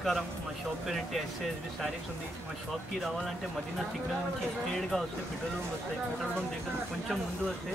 నమస్కారం. మా షాప్ పేరంటే ఎస్ఏఎస్బి శారీస్ ఉంది. మా షాప్కి రావాలంటే మదీనా సిగ్నల్ నుంచి స్ట్రేట్గా వస్తే పెట్రోల్ బంక్ వస్తాయి. పెట్రోల్ బంక్ దగ్గర కొంచెం ముందు వస్తే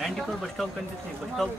నైంటీ ఫోర్ బస్ స్టాప్ కనిపిస్తుంది బస్ స్టాప్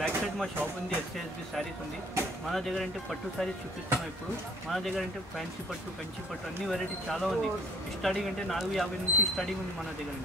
బ్యాక్ సైడ్ మా షాప్ ఉంది. ఎస్ఏఎస్బి శారీస్ ఉంది. మన దగ్గర అంటే పట్టు శారీస్ చూపిస్తున్నాం ఇప్పుడు. మన దగ్గర అంటే ఫ్యాన్సీ పట్టు కంచి పట్టు అన్ని వెరైటీ చాలా ఉంది. స్టార్టింగ్ అంటే నాలుగు యాభై నుంచి స్టార్టింగ్ ఉంది మన దగ్గర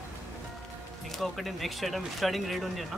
ఇంకా ఒకటి నెక్స్ట్ ఐటమ్ స్టార్టింగ్ రేట్ ఉంది అన్న.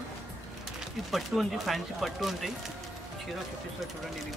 ఇది పట్టు ఉంది ఫ్యాన్సీ పట్టు ఉంటాయి. చీర చూపిస్తారు చూడండి ఇది.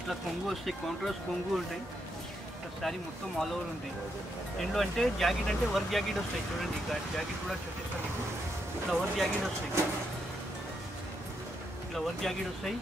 ఇట్లా కొంగు వస్తాయి కాంట్రాస్ట్ కొంగు ఉంటాయి. ఇట్లా శారీ మొత్తం ఆల్ ఓవర్ ఉంటాయి. రెండు అంటే జాకెట్ అంటే వర్క్ జాకెట్ వస్తాయి చూడండి. జాకెట్ కూడా చూపిస్తాను మీకు. ఇట్లా వర్క్ జాకెట్ వస్తాయి. ఇట్లా వర్క్ జాకెట్ వస్తాయి.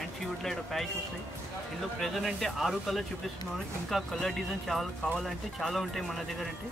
అండ్ సీవుడ్లో ఇట్లా ప్యాచ్ వస్తాయి. ఇందులో ప్రెజెంట్ అంటే ఆరు కలర్ చూపిస్తున్నాను. ఇంకా కలర్ డిజైన్ చాలా కావాలంటే చాలా ఉంటాయి మన దగ్గర అంటే.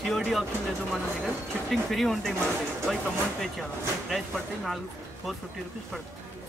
సిఓడి ఆప్షన్ లేదు మన దగ్గర. షిఫ్టింగ్ ఫ్రీ ఉంటాయి మన దగ్గర. బైక్ అమౌంట్ పే చేయాలి. ప్రైస్ పడితే నాలుగు ఫోర్ ఫిఫ్టీ రూపీస్ పడుతుంది.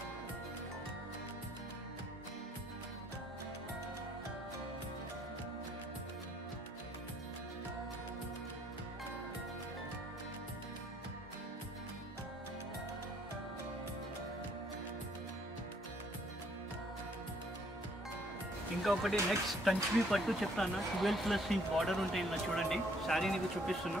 ఇంకా ఒకటి నెక్స్ట్ కంచివి పట్టు చెప్తాను. ట్వెల్వ్ ప్లస్ ఇంచ్ బార్డర్ ఉంటాయి ఇలా చూడండి. శారీ నీకు చూపిస్తున్నా.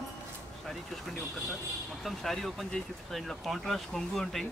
శారీ చూసుకోండి ఒక్కసారి. మొత్తం శారీ ఓపెన్ చేసి చూపిస్తాను ఇలా కాంట్రాస్ట్ కొంగు ఉంటాయి.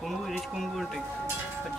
కొంగు రిచ్ కొంగు ఉంటాయి.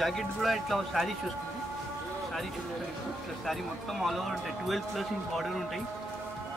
జాకెట్ కూడా ఇట్లా శారీ చూసుకోండి. శారీ చూసుకుంటే ఇట్లా శారీ మొత్తం ఆల్ ఓవర్ ఉంటాయి. ట్వెల్వ్ ప్లస్ ఇంచ్ బార్డర్ ఉంటాయి.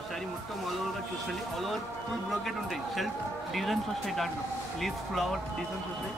శారీ మొత్తం ఆల్ ఓవర్గా చూసుకోండి. ఆల్ ఓవర్ ఫుల్ బ్రోకెట్ ఉంటాయి. సెల్ఫ్ డిజైన్స్ వస్తాయి దాంట్లో. లీఫ్ ఫ్లవర్ డిజైన్స్ వస్తాయి.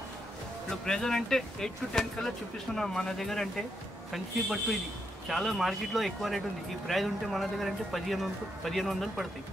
ఇప్పుడు ప్రెజర్ అంటే ఎయిట్ టు టెన్ కల్లా చూపిస్తున్నాం మన దగ్గర అంటే కంచి పట్టు ఇది. చాలా మార్కెట్లో ఎక్కువ రేట్ ఉంది. ఈ ప్రైస్ ఉంటే మన దగ్గర అంటే పదిహేను వందలు పదిహేను వందలు పడతాయి.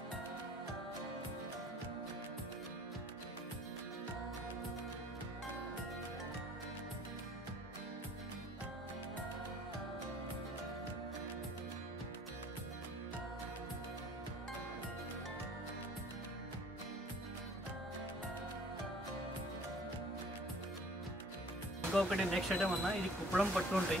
ఇంకొకటి నెక్స్ట్ ఐటమ్ అన్న ఇది కుప్పడం పట్టు ఉంటాయి.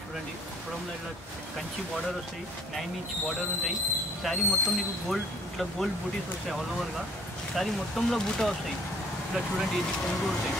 చూడండి కుప్పడంలో ఇట్లా కంచి బార్డర్ వస్తాయి నైన్ ఇంచ్ బార్డర్ ఉంటాయి. శారీ మొత్తం నీకు గోల్డ్ ఇట్లా గోల్డ్ బూటీస్ వస్తాయి ఆల్ ఓవర్గా శారీ మొత్తంలో బూటా వస్తాయి. ఇట్లా చూడండి ఇది కొంగు ఉంటాయి.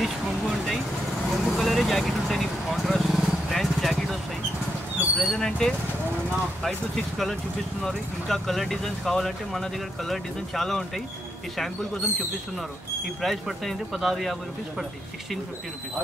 రిచ్ కొంగు ఉంటాయి. కొంగు కలరే జాకెట్ ఉంటాయి నీకు కాంట్రాస్ట్ బ్రాండ్ జాకెట్ వస్తాయి. ఇప్పుడు ప్రెజెంట్ అంటే ఫైవ్ టు సిక్స్ కలర్ చూపిస్తున్నారు. ఇంకా కలర్ డిజైన్స్ కావాలంటే మన దగ్గర కలర్ డిజైన్ చాలా ఉంటాయి. ఈ శాంపుల్ కోసం చూపిస్తున్నారు. ఈ ప్రైస్ పడతాయి అంటే పదహారు యాభై రూపీస్ పడతాయి సిక్స్టీన్ ఫిఫ్టీ రూపీస్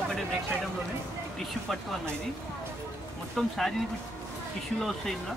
ఒకటి నెక్స్ట్ ఐటెంలోనే టిష్యూ పట్టు అన్న ఇది మొత్తం శారీ నీకు టిష్యూలో వస్తాయి ఇందులో.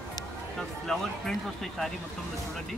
ఇట్లా ఫ్లవర్ ప్రింట్స్ వస్తాయి శారీ మొత్తంలో చూడండి.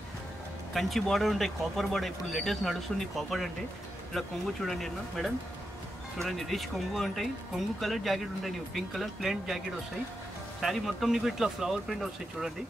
కంచి బార్డర్ ఉంటాయి కాపర్ బార్డర్ ఇప్పుడు లేటెస్ట్ నడుస్తుంది కాపర్ అంటే. ఇలా కొంగు చూడండి అన్న మేడం చూడండి రిచ్ కొంగు ఉంటాయి. కొంగు కలర్ జాకెట్ ఉంటాయి నీకు పింక్ కలర్ ప్లెయిన్ జాకెట్ వస్తాయి. శారీ మొత్తం నీకు ఇట్లా ఫ్లవర్ ప్రింట్ వస్తాయి చూడండి.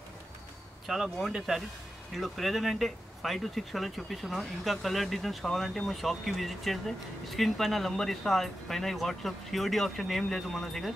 చాలా బాగుంటాయి శారీ దీంట్లో ప్రెజెంట్ అంటే ఫైవ్ టు సిక్స్ కలర్ చూపిస్తున్నాం. ఇంకా కలర్ డిజైన్స్ కావాలంటే మా షాప్కి విజిట్ చేస్తే స్క్రీన్ పైన నంబర్ ఇస్తా. పైన వాట్సాప్ సిఓడి ఆప్షన్ ఏం లేదు మన దగ్గర.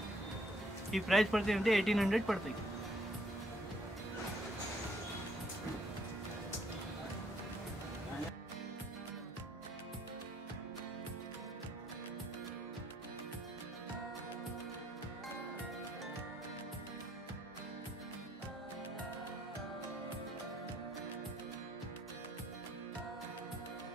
ఈ ప్రైస్ పడతాయి అంటే ఎయిటీన్ హండ్రెడ్ పడతాయి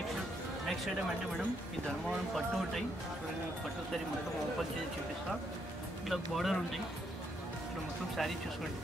నెక్స్ట్ నెక్స్ట్ ఐటమ్ అంటే మేడం ఈ ధర్మవరం పట్టు ఉంటాయి. చూడండి పట్టు సారీ మొత్తం ఓపెన్ చేసి చూపిస్తా. ఇట్లా బార్డర్ ఉంటాయి. ఇట్లా మొత్తం శారీ చూసుకోండి.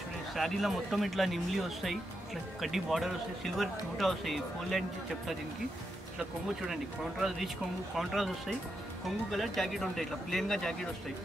చూడండి శారీలో మొత్తం ఇట్లా నిమ్లీ వస్తాయి. ఇట్లా కడ్డీ బార్డర్ వస్తాయి. సిల్వర్ బూటా వస్తాయి. ఫోర్ లైన్ చెప్తారు దీనికి. ఇట్లా కొంగు చూడండి కాంట్రాస్ట్ రీచ్ కొంగు కాంట్రాస్ట్ వస్తాయి. కొంగు కలర్ జాకెట్ ఉంటాయి. ఇట్లా ప్లెయిన్గా జాకెట్ వస్తాయి.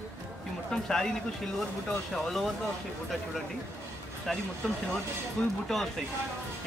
ఈ మొత్తం శారీ నీకు సిల్వర్ బూటా వస్తాయి. ఆల్ ఓవర్గా వస్తాయి బూటా చూడండి. శారీ మొత్తం సిల్వర్ ఫుల్ బుట్ట వస్తాయి.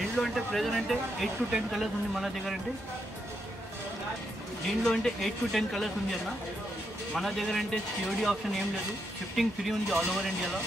ఎండ్లో అంటే ప్రెజెంట్ అంటే ఎయిట్ టు టెన్ కలర్స్ ఉంది మన దగ్గర అంటే. దీంట్లో అంటే ఎయిట్ టు టెన్ కలర్స్ ఉంది అన్న. మన దగ్గర అంటే సిఓడి ఆప్షన్ ఏం లేదు. షిఫ్టింగ్ ఫ్రీ ఉంది ఆల్ ఓవర్ ఇండియాలో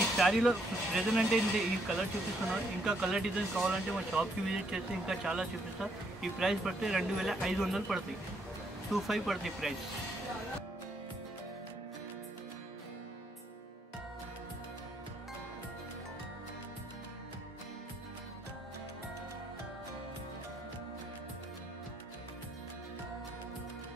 ఈ శారీలో ప్రెజెంట్ అంటే ఇది ఈ కలర్ చూపిస్తున్నారు ఇంకా కలర్ డిజైన్ కావాలంటే మా షాప్కి విజిట్ చేస్తే ఇంకా చాలా చూపిస్తారు ఈ ప్రైస్ పడితే రెండు వేల ఐదు వందలు పడతాయి. టూ ఫైవ్ పడతాయి ప్రైస్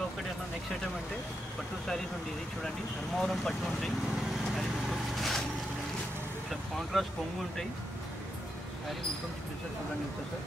ఇంకా ఒకటి అన్న నెక్స్ట్ ఐటమ్ అంటే పట్టు శారీస్ ఉంది ఇది చూడండి. ధర్మవరం పట్టు ఉంటాయి శారీ ఇట్లా కాంట్రాస్ట్ కొంగు ఉంటాయి. శారీ మొత్తం చూపిస్తారు చూడండి ఇంకా సార్.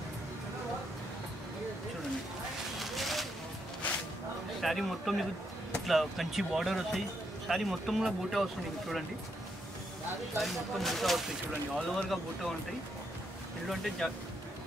చూడండి. శారీ మొత్తం మీకు ఇట్లా కంచి బార్డర్ వస్తాయి. శారీ మొత్తం కూడా బూటా వస్తుంది మీకు చూడండి. శారీ మొత్తం బూటా వస్తాయి చూడండి. ఆల్ ఓవర్గా బూటా ఉంటాయి. ఎందుకంటే జా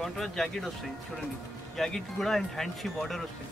కాంట్రాస్ట్ జాకెట్ వస్తాయి చూడండి. జాకెట్ కూడా అండ్ హ్యాండ్స్కి బార్డర్ వస్తాయి.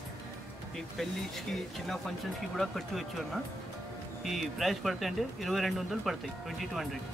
ఈ పెళ్ళికి చిన్న ఫంక్షన్స్కి కూడా కట్టుకోవచ్చు అన్న. ఈ ప్రైస్ పడతాయి అంటే ఇరవై రెండు వందలు పడతాయి ట్వంటీ టూ హండ్రెడ్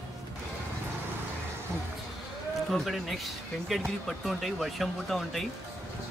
ఇంకొకటి నెక్స్ట్ వెంకటగిరి పట్టు ఉంటాయి వర్షం పూట ఉంటాయి.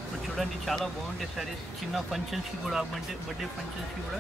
ఇప్పుడు చూడండి చాలా బాగుంటాయి సారీస్ చిన్న ఫంక్షన్స్కి కూడా అంటే బర్త్డే ఫంక్షన్స్కి కూడా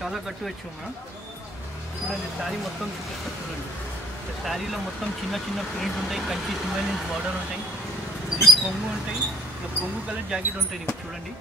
చాలా కట్టుకోవచ్చు మనం చూడండి శారీ మొత్తం చూపిస్తారు చూడండి. శారీలో మొత్తం చిన్న చిన్న ప్రింట్ ఉంటాయి కంచి సింగల్ ఇంచ్ బార్డర్ ఉంటాయి. రిచ్ కొంగు ఉంటాయి ఇక కొంగు కలర్ జాకెట్ ఉంటాయి నీకు చూడండి.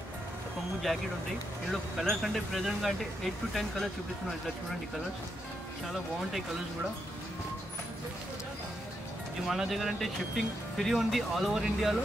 కొంగు జాకెట్ ఉంటాయి. ఇందులో కలర్స్ అంటే ప్రెజెంట్గా అంటే ఎయిట్ టు టెన్ కలర్స్ చూపిస్తున్నాను ఇట్లా చూడండి కలర్స్ చాలా బాగుంటాయి కలర్స్ కూడా. ఇది మన దగ్గర అంటే షిఫ్టింగ్ ఫ్రీ ఉంది ఆల్ ఓవర్ ఇండియాలో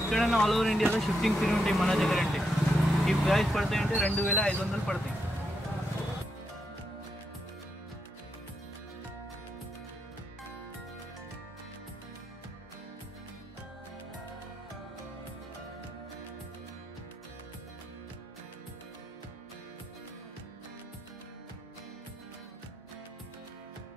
ఎక్కడైనా ఆల్ ఓవర్ ఇండియాలో షిఫ్టింగ్ ఫ్రీ ఉంటాయి మన దగ్గర అంటే. ఈ ప్రైస్ పడతాయి అంటే రెండు వేల ఐదు వందలు పడతాయి.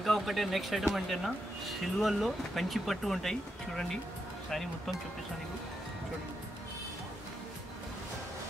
ఇంకా ఒకటే నెక్స్ట్ ఐటమ్ అంటేనా సిల్వర్లో కంచి పట్టు ఉంటాయి. చూడండి శారీ మొత్తం చూపిస్తాను నీకు చూడండి.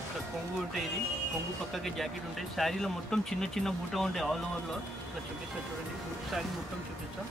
ఇక్కడ కొంగు ఉంటాయి ఇది. కొంగు పక్కకి జాకెట్ ఉంటాయి. శారీలో మొత్తం చిన్న చిన్న బూట ఉంటాయి ఆల్ ఓవర్లో ఇట్లా చూపిస్తాను చూడండి. శారీ మొత్తం చూపిస్తాను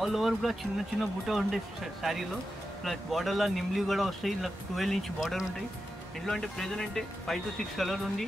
ఆల్ ఓవర్ కూడా చిన్న చిన్న బూట ఉంటాయి శారీలో. ప్లస్ బార్డర్లో నిమ్లీ కూడా వస్తాయి. ఇలా ట్వెల్వ్ ఇంచ్ బార్డర్ ఉంటాయి. ఇంట్లో అంటే ప్రెజెంట్ అంటే ఫైవ్ టు సిక్స్ కలర్ ఉంది.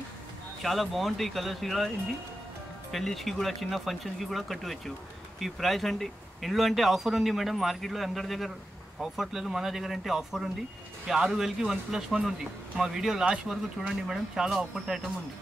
చాలా బాగుంటాయి కలర్స్ కూడా. ఇది పెళ్ళికి కూడా చిన్న ఫంక్షన్స్కి కూడా కట్టవచ్చు ఈ ప్రైస్ అంటే ఇంట్లో అంటే ఆఫర్ ఉంది మేడం మార్కెట్లో అందరి దగ్గర ఆఫర్ లేదు మన దగ్గర అంటే ఆఫర్ ఉంది. ఈ ఆరు వేలకి వన్ ప్లస్ వన్ ఉంది. మా వీడియో లాస్ట్ వరకు చూడండి మేడం చాలా ఆఫర్స్ ఐటమ్ ఉంది.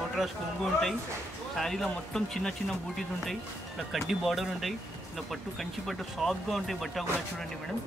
కాంట్రాస్ట్ కొంగు ఉంటాయి. శారీలో మొత్తం చిన్న చిన్న బూటీస్ ఉంటాయి. ఇలా కడ్డీ బార్డర్ ఉంటాయి. ఇలా పట్టు కంచి పట్టు సాఫ్ట్గా ఉంటాయి. బట్ట కూడా చూడండి మేడం.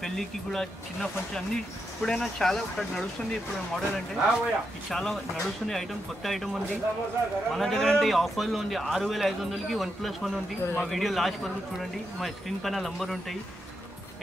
పెళ్ళికి కూడా చిన్న ఫంక్షన్ అన్ని ఇప్పుడైనా చాలా ఇక్కడ నడుస్తుంది ఇప్పుడు మోడల్ అంటే. ఇది చాలా నడుస్తుంది ఐటమ్ కొత్త ఐటమ్ ఉంది. మన దగ్గర అంటే ఆఫర్లో ఉంది. ఆరు వేల ఐదు వందలకి వన్ ప్లస్ వన్ ఉంది. మా వీడియో లాస్ట్ వరకు చూడండి. మా స్క్రీన్ పైన నంబర్ ఉంటాయి.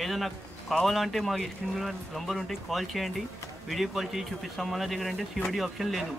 ఏదైనా కావాలంటే మా స్క్రీన్ నంబర్ ఉంటాయి. కాల్ చేయండి. వీడియో కాల్ చేసి చూపిస్తాం. మన దగ్గర అంటే సిఓడి ఆప్షన్ లేదు.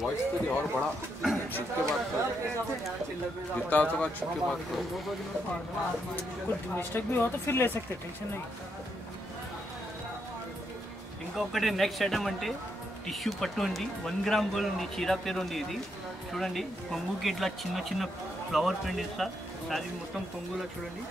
वॉइस तो नहीं और बड़ा छिप के बात कर जितना हो सका छिप के बात करो कुछ मिस्टेक भी हो तो फिर ले सकते टेंशन नहीं ఇంకొకటి నెక్స్ట్ ఐటమ్ అంటే టిష్యూ పట్టు ఉంది వన్ గ్రామ్ గోల్డ్ ఉంది చీరా పేరు ఉంది ఇది చూడండి కొంగుకి ఇట్లా చిన్న చిన్న ఫ్లవర్ ప్రింట్ ఇస్తా సారీ మొత్తం కొంగులో చూడండి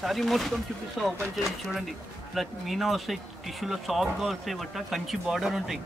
సారీ మొత్తం చూపిస్తా ఓపెన్ చేసి చూడండి ఇట్లా మీనా వస్తాయి టిష్యూలో సాఫ్ట్గా వస్తాయి బట్ట కంచి బార్డర్ ఉంటాయి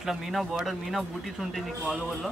ఇట్లా మీనా బార్డర్ మీనా బూటీస్ ఉంటాయి నీకు ఆల్ ఓవర్లో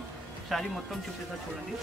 శారీ మొత్తం చూపిస్తా చూడండి.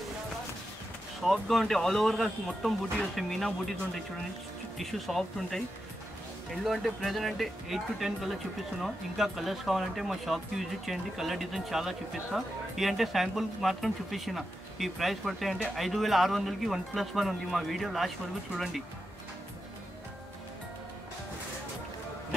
సాఫ్ట్గా ఉంటాయి ఆల్ ఓవర్గా మొత్తం బూటీ వస్తాయి. మీనా బూటీస్ ఉంటాయి చూడండి. టిష్యూ సాఫ్ట్ ఉంటాయి. ఎల్లో అంటే ప్రజెంట్ అంటే ఎయిట్ టు టెన్ కలర్ చూపిస్తున్నాం. ఇంకా కలర్స్ కావాలంటే మా షాప్కి విజిట్ చేయండి. కలర్ డిజైన్ చాలా చూపిస్తాం. ఇవి అంటే శాంపుల్ మాత్రం చూపించిన. ఈ ప్రైస్ పడితే అంటే ఐదు వేల ఆరు వందలకి వన్ ప్లస్ వన్ ఉంది. మా వీడియో లాస్ట్ వరకు చూడండి.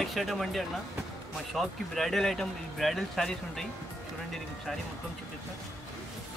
నెక్స్ట్ ఐటమ్ అండి అన్న. మా షాప్కి బ్రైడల్ ఐటమ్ ఈ బ్రైడల్ శారీస్ ఉంటాయి. చూడండి నీకు శారీ మొత్తం చూపిస్తాను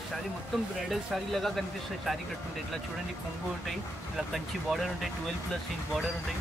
శారీ మొత్తం బ్రైడల్ శారీ లాగా కనిపిస్తాయి. శారీ కట్టుకుంటే ఇట్లా చూడండి కొంగు ఉంటాయి. ఇలా కంచి బార్డర్ ఉంటాయి. ట్వెల్వ్ ప్లస్ ఇంచ్ బార్డర్ ఉంటాయి.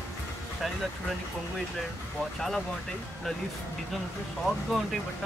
శారీలో చూడండి కొంగు ఇట్లా చాలా బాగుంటాయి. ఇట్లా లీఫ్ డిజైన్ ఉంటాయి. సాఫ్ట్గా ఉంటాయి బట్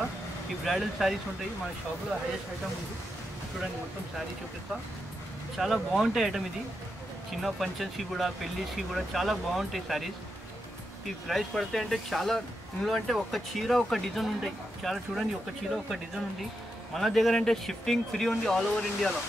ఈ బ్రైడల్ శారీస్ ఉంటాయి. మన షాప్లో హైయెస్ట్ ఐటమ్ ఉంది. చూడండి మొత్తం శారీ చూపిస్తా. చాలా బాగుంటాయి ఐటమ్ ఇది. చిన్న ఫంక్షన్స్కి కూడా పెళ్ళిస్కి కూడా చాలా బాగుంటాయి శారీస్. ఈ ప్రైస్ పడితే అంటే చాలా ఇందులో అంటే ఒక చీర ఒక డిజైన్ ఉంటాయి. చాలా చూడండి ఒక చీర ఒక డిజైన్ ఉంది. మన దగ్గర అంటే షిఫ్టింగ్ ఫ్రీ ఉంది ఆల్ ఓవర్ ఇండియాలో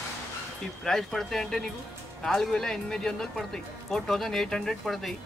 ఈ ప్రైస్ పడితే అంటే నీకు నాలుగు వేల ఎనిమిది వందలు పడతాయి. ఫోర్ థౌజండ్ ఎయిట్ హండ్రెడ్ పడతాయి.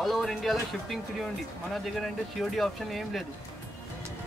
ఆల్ ఓవర్ ఇండియాలో షిఫ్టింగ్ ఫ్రీ ఉంది. మన దగ్గర అంటే సిఓడి ఆప్షన్ ఏం లేదు.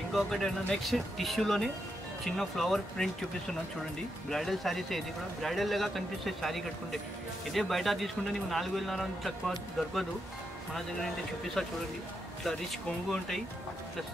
ఇంకొకటి నెక్స్ట్ టిష్యూలోనే చిన్న ఫ్లవర్ ప్రింట్ చూపిస్తున్నాను చూడండి. బ్రైడల్ శారీస్ ఇది కూడా బ్రైడల్ లాగా శారీ కట్టుకుంటే. ఇదే బయట తీసుకుంటే నీకు నాలుగు వేల తక్కువ దొరకదు. మన దగ్గర అంటే చూపిస్తా చూడండి. ఇట్లా రిచ్ కొంగు ఉంటాయి. ప్లస్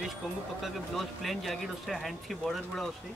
రిచ్ కొంగు పక్కకి బ్లౌజ్ ప్లెయిన్ జాకెట్ వస్తాయి. హ్యాండ్స్కి బార్డర్ కూడా వస్తాయి.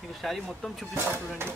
మీకు శారీ మొత్తం చూపిస్తా చూడండి.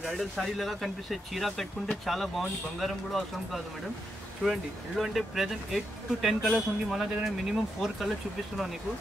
బ్రైడల్ శారీ లాగా కనిపిస్తే చీర కట్టుకుంటే చాలా బాగుంది. బంగారం కూడా అవసరం కాదు మేడం. చూడండి ఎల్లో అంటే present eight to ten colours ఉంది. మన దగ్గర మినిమం ఫోర్ కలర్స్ చూపిస్తున్నాను నీకు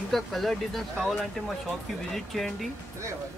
ఇంకా కలర్ డిజైన్స్ కావాలంటే మా షాప్కి విజిట్ చేయండి.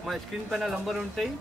మా స్క్రీన్ పైన నంబర్ ఉంటాయి.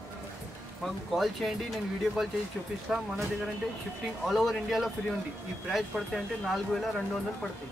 మాకు కాల్ చేయండి నేను వీడియో కాల్ చేసి చూపిస్తాను మన దగ్గర అంటే షిఫ్టింగ్ ఆల్ ఓవర్ ఇండియాలో ఫ్రీ ఉంది. ఈ ప్రైస్ పడతాయి అంటే నాలుగు వేల రెండు వందలు పడతాయి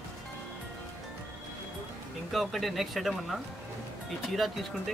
ఇంకా ఒకటి నెక్స్ట్ ఐటమ్ అన్న. ఈ చీర తీసుకుంటే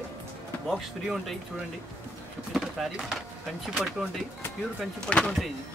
బాక్స్ ఫ్రీ ఉంటాయి చూడండి. చూపిస్తా శారీ కంచి పట్టు ఉంటాయి. ప్యూర్ కంచి పట్టు ఉంటాయి ఇది.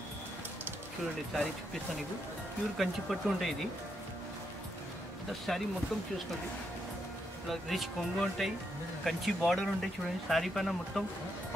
చూడండి శారీ చూపిస్తాను నీకు. ప్యూర్ కంచి పట్టు ఉంటాయి ఇది. శారీ మొత్తం చూసుకోండి. రిచ్ కొంగు ఉంటాయి కంచి బార్డర్ ఉంటాయి చూడండి శారీ పైన మొత్తం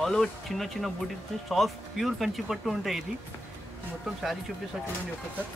ఆల్ ఓవర్ చిన్న చిన్న బూటీస్ సాఫ్ట్ ప్యూర్ కంచి పట్టు ఉంటాయి ఇది. మొత్తం శారీ చూపిస్తా చూడండి ఒకసారి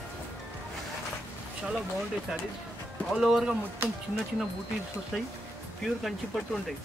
చాలా బాగుంటాయి శారీస్ ఆల్ ఓవర్గా మొత్తం చిన్న చిన్న బూటీస్ వస్తాయి ప్యూర్ కంచి పట్టు ఉంటాయి.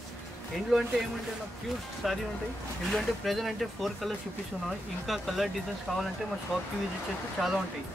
ఇందులో అంటే ఏమంటే నాకు ప్యూర్ శారీ ఉంటాయి. ఇందులో అంటే ప్రెజెంట్ అంటే ఫోర్ కలర్స్ చూపిస్తున్నాయి ఇంకా కలర్ డిజైన్స్ కావాలంటే మా షాప్కి విజిట్ చేస్తే చాలా ఉంటాయి.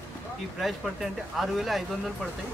ఈ ప్రైస్ పడతాయి అంటే ఆరు వేల ఐదు వందలు పడతాయి.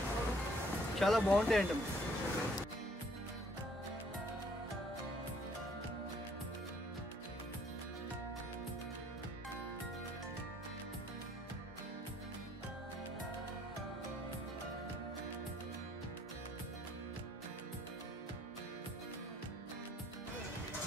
చాలా బాగుంటాయి అంటే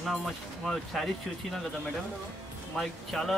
నా మా మా శారీస్ చూసినా కదా మేడం? మాకు చాలా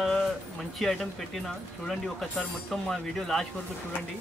మంచి ఐటమ్ పెట్టిన. చూడండి ఒక్కసారి మొత్తం మా వీడియో లాస్ట్ వరకు చూడండి.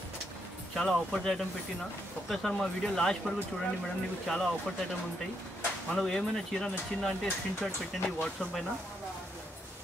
చాలా ఆఫర్స్ ఐటమ్ పెట్టిన. ఒక్కసారి మా వీడియో లాస్ట్ వరకు చూడండి మేడం నీకు చాలా ఆఫర్స్ ఐటమ్ ఉంటాయి. మనకు ఏమైనా చీర నచ్చిందా అంటే స్క్రీన్ షాట్ పెట్టండి వాట్సాప్ పైన.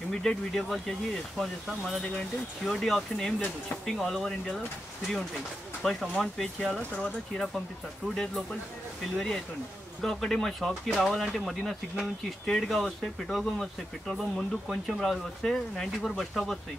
ఇమీడియట్ వీడియో కాల్ చేసి రెస్పాన్స్ చేస్తాం. మన దగ్గర అంటే సిఓడి ఆప్షన్ ఏం లేదు. షిఫ్టింగ్ ఆల్ ఓవర్ ఇండియాలో ఫ్రీ ఉంటాయి. ఫస్ట్ అమౌంట్ పే చేయాలా? తర్వాత చీర పంపిస్తారు టూ డేస్ లోపల డెలివరీ అవుతుంది ఇంకా ఒకటి మా షాప్కి రావాలంటే మదీనా సిగ్నల్ నుంచి స్ట్రేట్గా వస్తే పెట్రోల్ బంక్ వస్తాయి పెట్రోల్ బంక్ ముందు కొంచెం రా వస్తే నైంటీ ఫోర్ బస్ స్టాప్ వస్తాయి.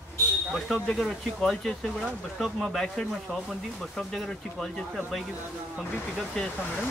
బస్ స్టాప్ దగ్గర వచ్చి కాల్ చేస్తే కూడా బస్ స్టాప్ మా బ్యాక్ సైడ్ మా షాప్ ఉంది. బస్ స్టాప్ దగ్గర వచ్చి కాల్ చేస్తే అబ్బాయికి పంపి పికప్ చేస్తాం మేడం.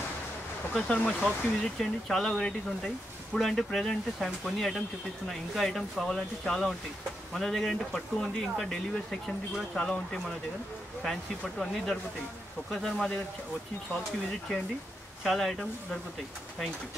ఒకసారి మా షాప్కి విజిట్ చేయండి. చాలా వెరైటీస్ ఉంటాయి. ఇప్పుడు అంటే ప్రెజెంట్ కొన్ని ఐటమ్స్ చూపిస్తున్నాయి ఇంకా ఐటమ్స్ కావాలంటే చాలా ఉంటాయి. మన దగ్గర అంటే పట్టు ఉంది. ఇంకా డెలివరీ సెక్షన్కి కూడా చాలా ఉంటాయి మన దగ్గర. ఫ్యాన్సీ పట్టు అన్నీ దొరుకుతాయి. ఒక్కసారి మా దగ్గర వచ్చి షాప్కి విజిట్ చేయండి. చాలా ఐటమ్స్ దొరుకుతాయి థ్యాంక్ యూ